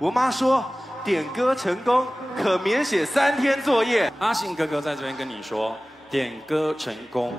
我妈说点歌成功可免写三天作业。阿信哥哥在这边跟你说，点歌成功，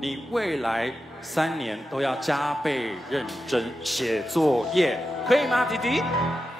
你未来三年都要加倍认真写作业，可以吗，弟弟？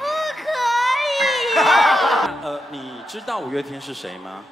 不可以，呃，你知道五月天是谁吗？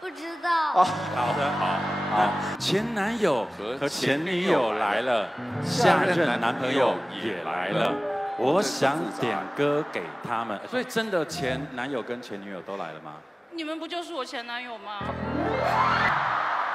不知道。哦好的，好，好。前男友和前女友来了，下任男朋友也来了，我想点歌给他们。所以真的前男友跟前女友都来了吗？你们不就是我前男友吗？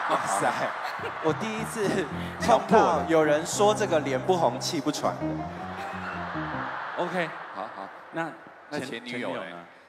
哇塞！我第一次碰到有人说这个脸不红气不喘。OK，好好，那那前女友呢？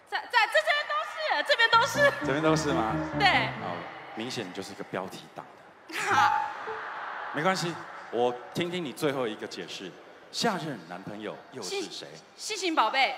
在在这边都是，这边都是。这边都是吗？对，好，明显就是一个标题党的。没关系，我听听你最后一个解释。下任男朋友又是谁？细心宝贝，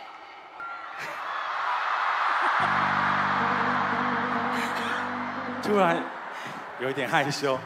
突然有一点害羞。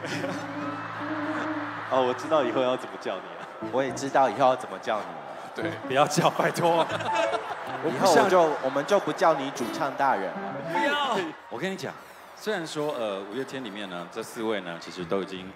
哦，我知道以后要怎么叫你了。我也知道以后要怎么叫你了。对，不要叫，拜托。以后我就我们就不叫你主唱大人了。不要。我跟你讲，虽然说呃五月天里面呢这四位呢其实都已经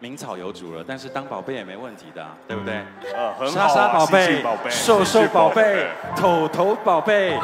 名草有主了，但是当宝贝也没问题的啊、对不对？呃，很莎莎宝贝、瘦瘦宝贝、头头宝贝，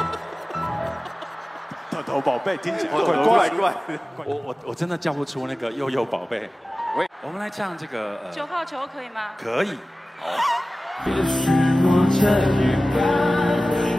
头头宝贝，听起来我怪怪怪。我我我真的叫不出那个悠悠宝贝。喂，我们来唱这个呃九号球可以吗？可以。也许我这一辈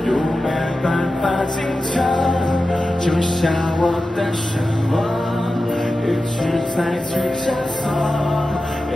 又没办法坚强，就像我的生活一直在去探索。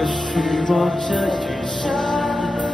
也许我这一生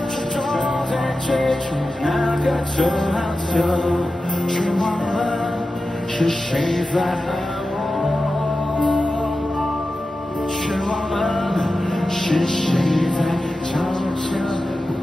始终在追逐那个九号球，却忘了是谁在爱我，却忘了是谁在叫着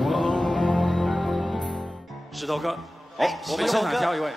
我。石头哥，哎，我们现场挑一位，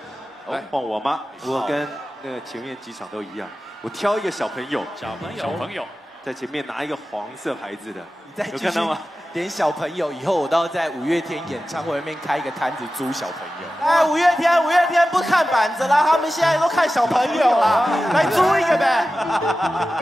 来换我吗？我跟那个前面几场都一样，我挑一个小朋友，小朋友，小朋友，在前面拿一个黄色牌子的，你再有看到吗？点小朋友，以后我都要在五月天演唱会那边开一个摊子租小朋友。哎，五月天，五月天不看板子啦，他们现在都看小朋友啦，来租一个呗。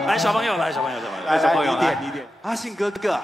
来小朋友，来小朋友，小朋友，来小朋友你点，你点。阿信哥哥，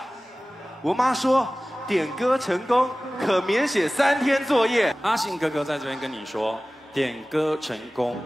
我妈说点歌成功可免写三天作业。阿信哥哥在这边跟你说，点歌成功，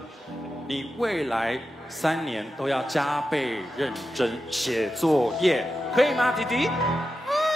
你未来三年都要加倍认真写作业，可以吗，弟弟？不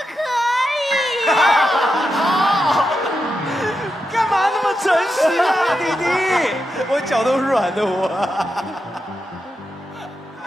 可以，干嘛那么诚实啊，弟弟？我脚都软了，我。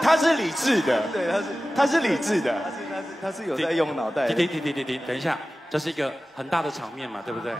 他是理智的，对，他是他是理智的，他是他是他是有在用脑袋弟弟，弟弟，弟弟，等一下，这是一个很大的场面嘛，对不对？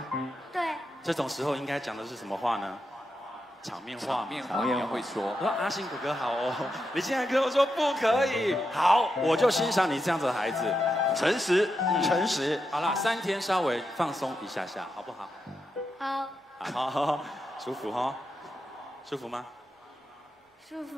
对，这种时候应该讲的是什么话呢？场面话场。面话你要会说我，说阿信哥哥好哦，你竟然跟我说不可以，好，我就欣赏你这样子的孩子。诚实，诚实。好啦，三天稍微放松一下下，好不好？好，好，好好舒服哈、舒服吗？舒服。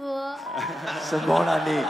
什么啦你？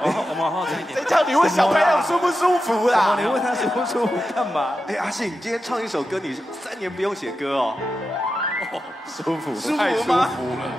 我们我们往后站一点谁。叫你问小朋友舒不舒服啦？你问他舒不舒服 干嘛？哎，阿信，你今天唱一首歌，你三年不用写歌哦。舒服。舒太舒服了。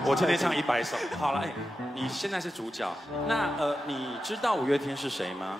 我今天唱一百首。好了，哎，你现在是主角，那呃，你知道五月天是谁吗？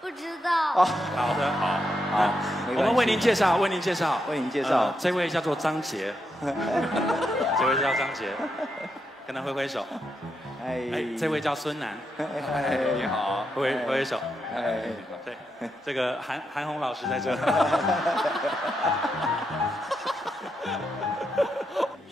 不知道。哦，好的，好，好我们为您介绍，为您介绍，为您介呃绍。这位叫做张杰，这位叫张杰，跟他挥挥手。哎哎，这位叫孙楠，哎你好，挥挥挥手。哎，对，这个韩韩红老师在这。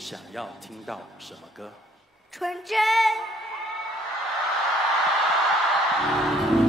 想要听到什么歌？纯真。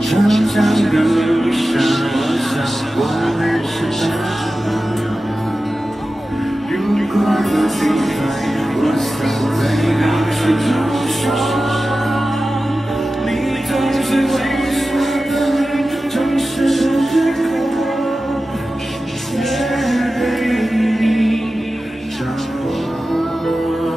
成长的路上，我想我们是朋友。如果有机会，我想在你心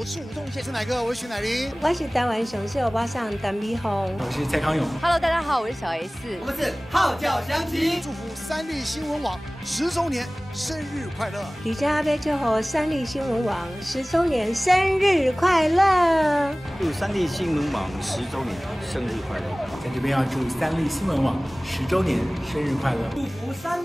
我是吴宗宪，是哪个？我是徐乃麟。我是台湾雄秀巴上陈美红。我是蔡康永。Hello，大家好，我是小 S。我们是号角响起，祝福三立新闻网十周年生日快乐！李佳贝祝贺三立新闻网十周年生日快乐！祝三立新闻网十周年生日快乐！在这边要祝三立新闻网十周年生日快乐！祝福三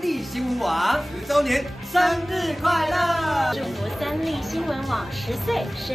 立新闻网十周年生日快乐！祝福三立新闻网十岁生